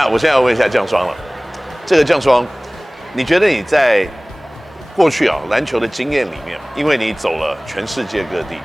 那我现在要问一下降霜了，这个降霜，你觉得你在过去啊篮球的经验里面，因为你走了全世界各地，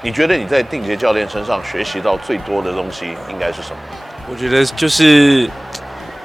你觉得你在定杰教练身上学习到最多的东西应该是什么？我觉得就是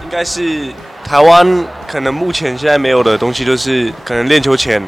应该是台湾可能目前现在没有的东西，就是可能练球前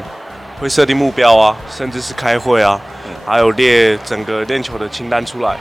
会设定目标啊，甚至是开会啊，还有列整个练球的清单出来，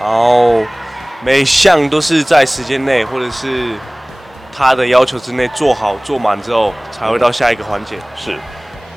然后。每项都是在时间内，或者是他的要求之内做好做满之后，才会到下一个环节。是，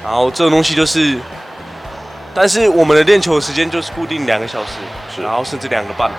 然后这种东西就是，但是我们的练球时间就是固定两个小时，是，然后甚至两个半，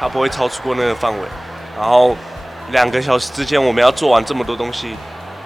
他不会超出过那个范围。然后两个小时之间我们要做完这么多东西，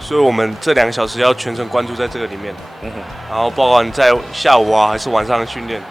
所以我们这两个小时要全程关注在这个里面。嗯哼。然后包括你在下午啊，还是晚上的训练。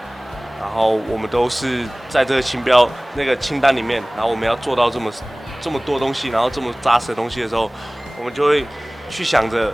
然后我们都是在这个清标那个清单里面，然后我们要做到这么这么多东西，然后这么扎实的东西的时候，我们就会去想着，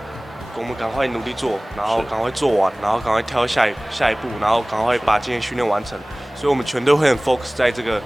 我们赶快努力做，然后赶快做完，然后赶快跳下一下一步，然后赶快把今天训练完成。所以我们全都会很 focus 在这个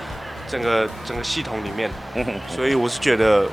整个整个系统里面。所以我是觉得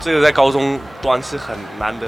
这个在高中端是很难的，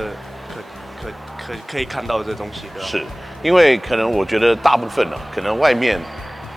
可可可可以看到这东西的。是因为可能我觉得大部分呢、啊，可能外面。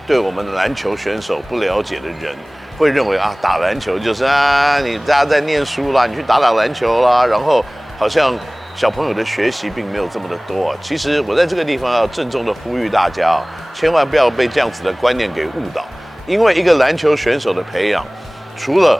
对我们的篮球选手不了解的人，会认为啊，打篮球就是啊，你大家在念书啦，你去打打篮球啦，然后好像小朋友的学习并没有这么的多。其实我在这个地方要郑重的呼吁大家，千万不要被这样子的观念给误导，因为一个篮球选手的培养，除了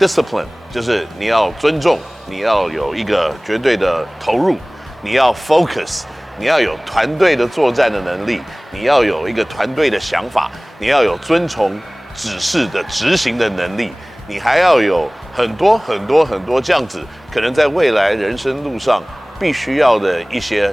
discipline，就是你要尊重，你要有一个绝对的投入，你要 focus。你要有团队的作战的能力，你要有一个团队的想法，你要有遵从指示的执行的能力，你还要有很多很多很多这样子，可能在未来人生路上必须要的一些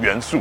元素。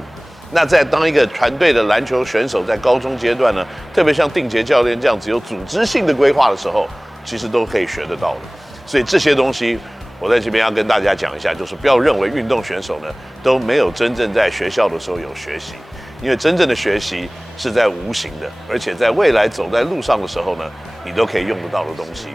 那在当一个团队的篮球选手，在高中阶段呢，特别像定杰教练这样子有组织性的规划的时候，其实都可以学得到的。所以这些东西。我在这边要跟大家讲一下，就是不要认为运动选手呢都没有真正在学校的时候有学习，因为真正的学习是在无形的，而且在未来走在路上的时候呢，你都可以用得到的东西。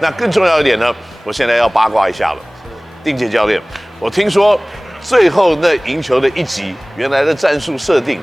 那更重要一点呢，我现在要八卦一下了，定杰教练，我听说最后那赢球的一集，原来的战术设定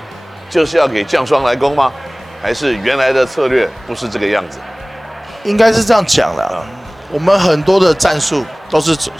就是要给降霜来攻吗？还是原来的策略不是这个样子？应该是这样讲的、啊。我们很多的战术都是走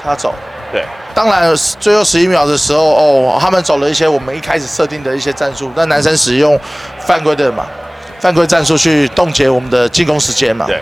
他走，对。当然，最后十一秒的时候，哦，他们走了一些我们一开始设定的一些战术，但男生使用犯规的嘛，犯规战术去冻结我们的进攻时间嘛，对。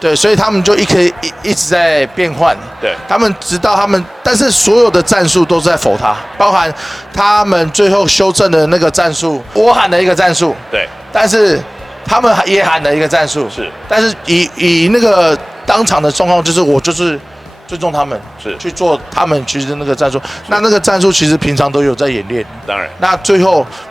对，所以他们就一可以一一直在变换，对。他们直到他们，但是所有的战术都是在否他，包含他们最后修正的那个战术，我喊的一个战术，对。但是他们也喊了一个战术，是。但是以以那个。当场的状况就是我就是尊重他们，是去做他们其实那个战术。那那个战术其实平常都有在演练。当然，那最后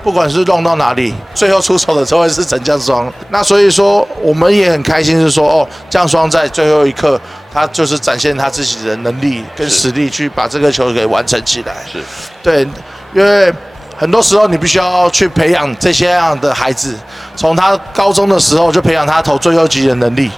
不管是弄到哪里，最后出手的时候是陈降双。那所以说我们也很开心，是说哦，降双在最后一刻，他就是展现他自己的能力跟实力，去把这个球给完成起来。是，对，因为很多时候你必须要去培养这些样的孩子，从他高中的时候就培养他投最后级的能力。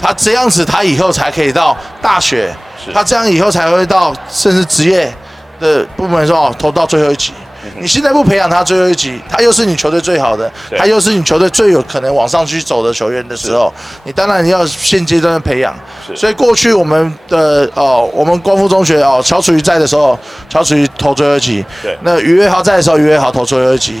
他这样子，他以后才可以到大学，他这样以后才会到甚至职业的部门说哦，投到最后一集。你现在不培养他最后一级，他又是你球队最好的，他又是你球队最有可能往上去走的球员的时候，你当然要现阶段的培养。所以过去我们的哦，我们光复中学哦，乔楚瑜在的时候，乔楚瑜投最后一级。对。那余伟豪在的时候，余伟豪投最后一级。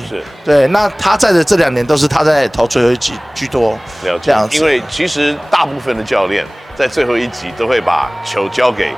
是。对，那他在的这两年都是他在投最后一级居多。了解。这样子。因为其实大部分的教练在最后一级都会把球交给。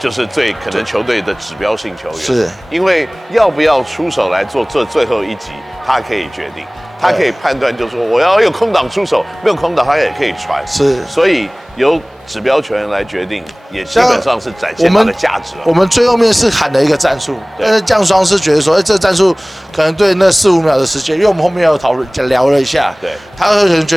就是最可能球队的指标性球员，是，因为要不要出手来做这最后一集，他可以决定，他可以判断，就是说我要有空档出手，没有空档他也可以传，是，所以由指标球员来决定，也基本上是展现他的价值了。我们最后面是喊了一个战术，但是降霜是觉得说，哎，这战术可能对那四五秒的时间，因为我们后面有讨论聊了一下，对，他可能觉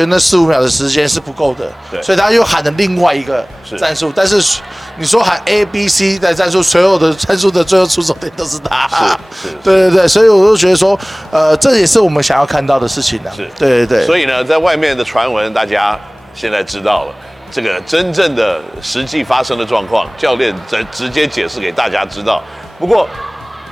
得那四五秒的时间是不够的，对，所以他又喊了另外一个战术，但是。你说喊 A、B、C 在战术，所有的战术的最后出手点都是他。是是，对对对，所以我就觉得说，呃，这也是我们想要看到的事情呢。是，对对对。所以呢，在外面的传闻，大家现在知道了，这个真正的实际发生的状况，教练直直接解释给大家知道。不过，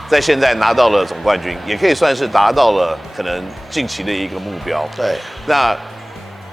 在现在拿到了总冠军，也可以算是达到了可能近期的一个目标。对，那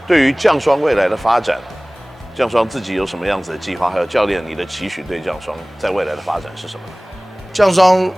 对于降霜未来的发展，降霜自己有什么样子的计划？还有教练，你的期许对降霜在未来的发展是什么？降霜，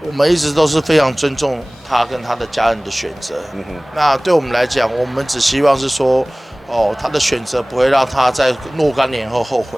我们一直都是非常尊重他跟他的家人的选择。嗯哼，那对我们来讲，我们只希望是说。哦，他的选择不会让他在若干年后后悔。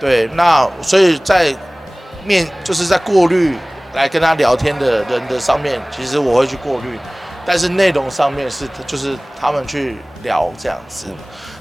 对，那所以在面就是在过滤来跟他聊天的人的上面，其实我会去过滤，但是内容上面是就是他们去聊这样子。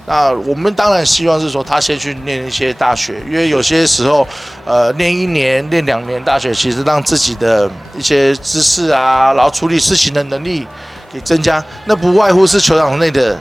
那我们当然希望是说他先去念一些大学，因为有些时候，呃，念一年、念两年大学，其实让自己的一些知识啊，然后处理事情的能力给增加，那不外乎是球场内的。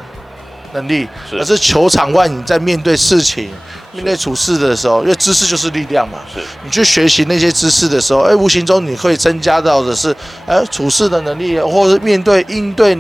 能力，而是球场外你在面对事情、面对处事的时候，因为知识就是力量嘛。是，你去学习那些知识的时候，哎，无形中你会增加到的是，哎，处事的能力，或者是面对应对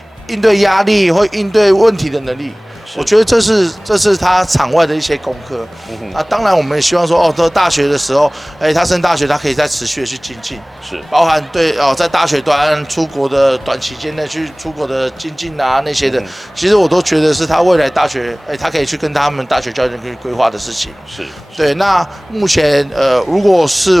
应对压力或应对问题的能力。我觉得这是这是他场外的一些功课。嗯。啊，当然我们也希望说，哦，到大学的时候，哎，他升大学，他可以再持续的去精进。是。包含对哦，在大学端出国的短期间内去出国的精进啊那些的，嗯、其实我都觉得是他未来大学，哎，他可以去跟他们大学教练可以规划的事情。是。对，那目前呃，如果是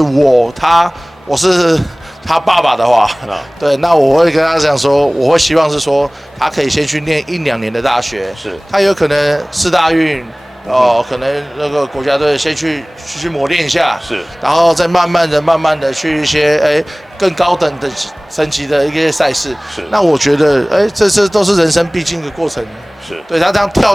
我他我是。他爸爸的话，对，那我会跟他讲说，我会希望是说，他可以先去念一两年的大学，是，他有可能四大运，哦、呃，可能那个国家队先去去磨练一下，是，然后再慢慢的、慢慢的去一些哎更高等的层级的一些赛事，是，那我觉得哎，这这都是人生必经的过程，是，对他这样跳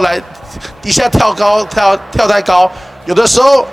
来一下跳高，跳跳太高，有的时候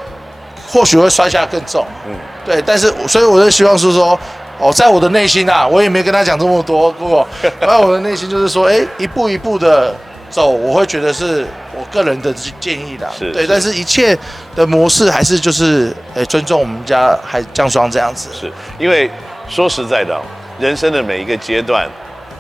或许会摔下更重，嗯，对，但是所以我就希望是说。哦，在我的内心啊，我也没跟他讲这么多。不过，在我的内心就是说，哎，一步一步的走，我会觉得是我个人的建议的。是，对，但是一切的模式还是就是，哎，尊重我们家还降霜这样子。是因为说实在的，人生的每一个阶段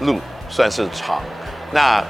路算是长。那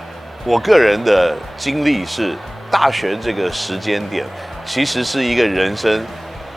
我个人的经历是，大学这个时间点，其实是一个人生。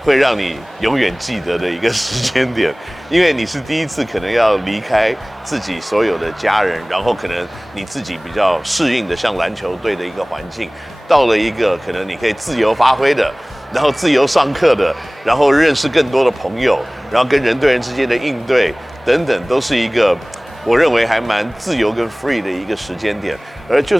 会让你永远记得的一个时间点，因为你是第一次可能要离开自己所有的家人，然后可能你自己比较适应的像篮球队的一个环境，到了一个可能你可以自由发挥的，然后自由上课的，然后认识更多的朋友，然后跟人对人之间的应对等等，都是一个我认为还蛮自由跟 free 的一个时间点。而就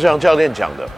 像教练讲的。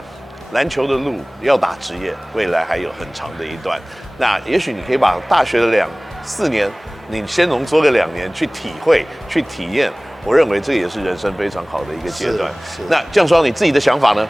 篮球的路要打职业，未来还有很长的一段。那也许你可以把大学的两四年，你先浓缩个两年去体会、去体验。我认为这也是人生非常好的一个阶段。那样说，你自己的想法呢？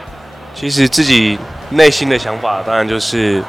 其实自己内心的想法，当然就是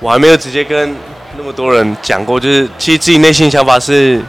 我还没有直接跟那么多人讲过。就是其实自己内心想法是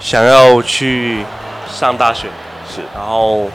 想要去上大学，是，然后。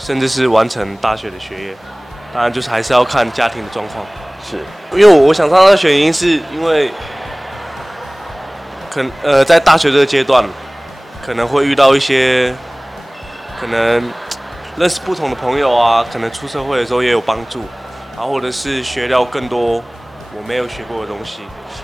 甚至是完成大学的学业，当然就是还是要看家庭的状况。是，因为我我想上大学，原因是因为，可呃在大学这个阶段，可能会遇到一些，可能认识不同的朋友啊，可能出社会的时候也有帮助，然后或者是学到更多我没有学过的东西，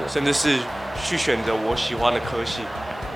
甚至是去选择我喜欢的科系，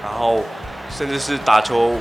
然后甚至是打球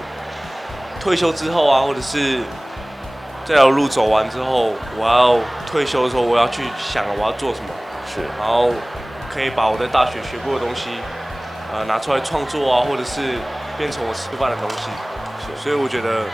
退休之后啊，或者是。这条路走完之后，我要退休的时候，我要去想我要做什么。是，然后可以把我在大学学过的东西，呃，拿出来创作啊，或者是变成我吃饭的东西。是，所以我觉得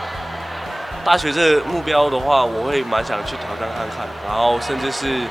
大学这个目标的话，我会蛮想去挑战看看。然后甚至是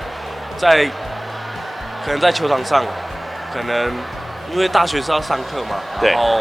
在可能在球场上，可能因为大学是要上课嘛，然后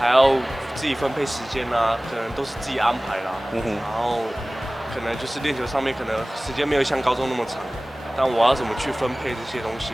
还要。自己分配时间啊，可能都是自己安排啦。嗯哼。然后可能就是练球上面，可能时间没有像高中那么长。但我要怎么去分配这些东西，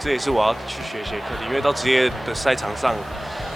这也是我要去学习的课题。因为到职业的赛场上，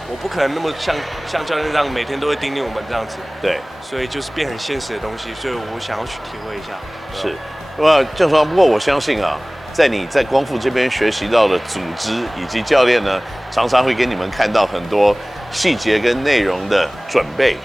我不可能那么像像教练这样每天都会叮咛我们这样子。对。所以就是变很现实的东西，所以我想要去体会一下。是。那么降霜，不过我相信啊，在你在光复这边学习到的组织以及教练呢，常常会给你们看到很多。细节跟内容的准备，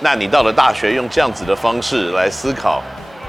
那你到了大学用这样子的方式来思考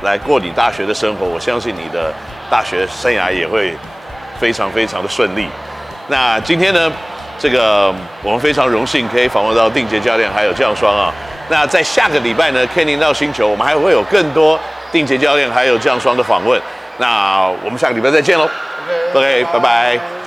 来过你大学的生活，我相信你的大学生涯也会非常非常的顺利。那今天呢，这个我们非常荣幸可以访问到定杰教练还有降霜啊。那在下个礼拜呢，Ken 领导星球，我们还会有更多定杰教练还有降霜的访问。那我们下个礼拜再见喽。OK，拜拜。